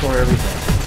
for everything.